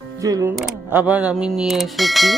চলুন আবার আমি নিয়ে এসেছি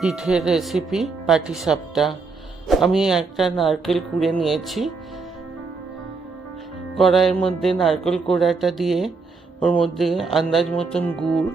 পিঠের রেসিপি পাটিসাপটা আমি একটা নারকেল কুড়ে নিয়েছি। কড়াইয়ের মধ্যে নারকেল কোড়াটা দিয়ে, ওর মধ্যে আন্দাজ মতন গুড়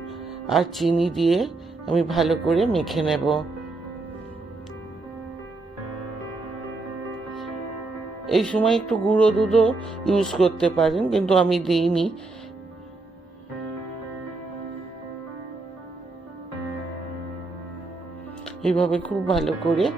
আর চিনি দিয়ে আমি ভালো করে মেখে নেব। এই সময় একটু গুঁড়ো দুধও ইউজ করতে পারেন, কিন্তু আমি দিইনি। এইভাবে খুব ভালো করে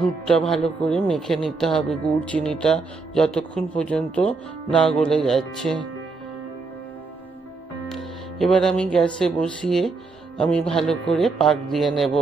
গুড়টা ভালো করে মেখে নিতে হবে, গুড় চিনিটা যতক্ষণ পর্যন্ত না গলে যাচ্ছে। এবার আমি গ্যাসে বসিয়ে আমি ভালো করে পাক দিয়ে নেব।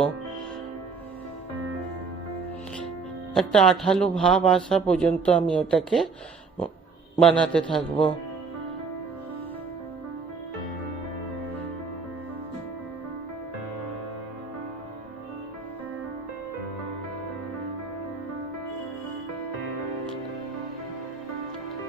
একটা আঠালো ভাব আসা পর্যন্ত আমি ওটাকে বানাতে থাকব।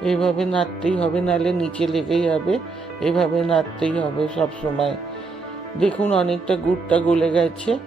এইভাবে নাড়তেই হবে নালে নিচে লেগেই হবে। এভাবে নাড়তেই হবে সব সময়। দেখুন অনেকটা গুড়টা গলে গেছে।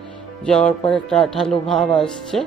যাওয়ার পর একটা আঠালো ভাব আসছে।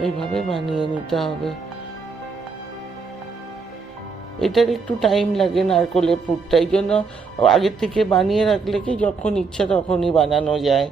এইভাবে বানিয়ে নিতে হবে। এটার একটু টাইম লাগে নারকলের পুরটা। এই জন্য আগের থেকে বানিয়ে রাখলে কি যখন ইচ্ছা তখনই বানানো যায়।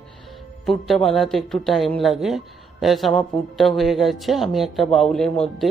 পুরটা বানাতে একটু টাইম লাগে। ব্যাস, আমার পুরটা হয়ে গেছে। আমি একটা বাউলের মধ্যে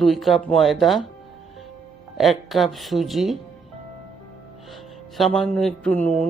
দুই কাপ ময়দা, এক কাপ সুজি, সামান্য একটু নুন,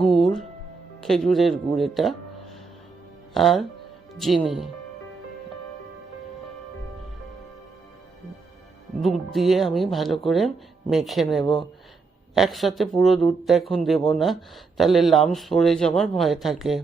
গুড়, খেজুরের গুড় এটা, আর চিনি। দুধ দিয়ে আমি ভালো করে মেখে নেব। একসাথে পুরো দুধটা এখন দেব না, তাহলে লামস পড়ে যাওয়ার ভয় থাকে।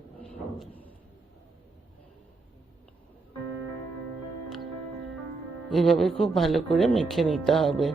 এভাবে খুব ভালো করে মেখে নিতে হবে।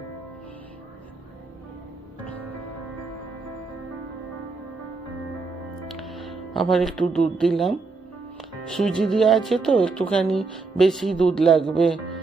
আবার একটু দুধ দিলাম। সুজি দেওয়া আছে তো, একটুখানি বেশি দুধ লাগবে।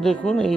দেখুন, এই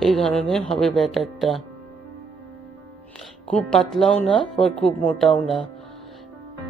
এই ধরনের হবে ব্যাটারটা। খুব পাতলাও না, আবার খুব মোটাও না।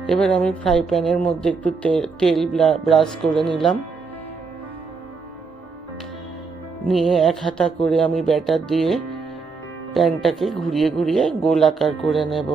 এবার আমি ফ্রাই প্যানের মধ্যে একটু তেল ব্রাশ করে নিলাম। নিয়ে এক হাতা করে আমি ব্যাটার দিয়ে প্যানটাকে ঘুরিয়ে ঘুরিয়ে গোল আকার করে নেব।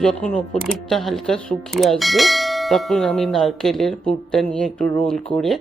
যখন ওপর দিকটা হালকা শুকিয়ে আসবে তখন আমি নারকেলের পুরটা নিয়ে একটু রোল করে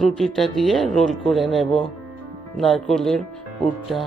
রুটিটা দিয়ে রোল করে নেব নারকেলের পুরটা।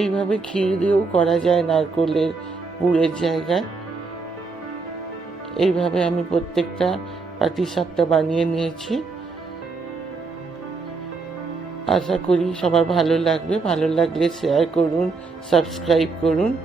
এইভাবে ক্ষীর দিয়েও করা যায় নারকেলের পুরের জায়গায়। এইভাবে আমি প্রত্যেকটা পাটিসাপটা বানিয়ে নিয়েছি। আশা করি সবার ভালো লাগবে। ভালো লাগলে শেয়ার করুন সাবস্ক্রাইব করুন।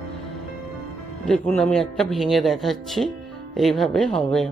দেখুন, আমি একটা ভেঙে দেখাচ্ছি। এইভাবে হবে।